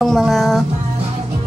Yung mga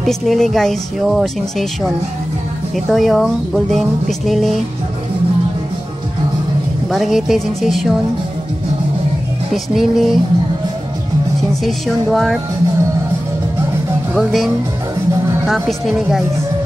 peace lily guys, yo sensation. Ito yung golden peace lily. Variegated sensation. Peace lily. Sensation dwarf. Golden. Ah, peace lily guys.